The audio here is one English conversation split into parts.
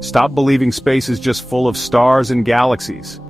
Stop believing space is just full of stars and galaxies.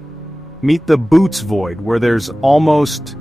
Meet the Boots Void, where there's almost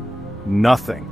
nothing.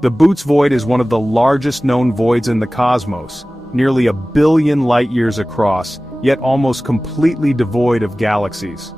The Boots Void is one of the largest known voids in the cosmos, nearly a billion light-years across, yet almost completely devoid of galaxies.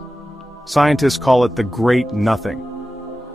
Scientists call it the Great Nothing.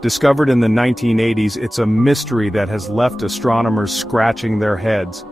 Discovered in the 1980s, it's a mystery that has left astronomers scratching their heads.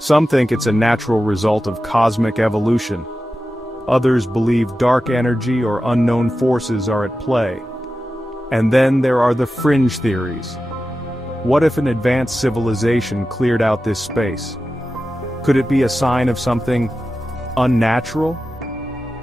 Some think it's a natural result of cosmic evolution. Others believe dark energy or unknown forces are at play. And then there are the fringe theories. What if an advanced civilization cleared out this space? Could it be a sign of something unnatural?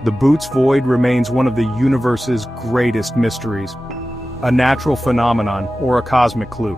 The Boots Void remains one of the universe's greatest mysteries. A natural phenomenon or a cosmic clue.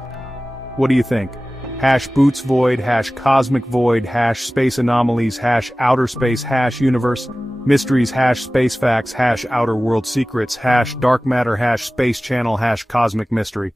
What do you think? Hash Boots Void, hash Cosmic Void, hash Space Anomalies, hash Outer Space, hash Universe. Mysteries hash space facts hash outer world secrets hash dark matter hash space channel hash cosmic mystery.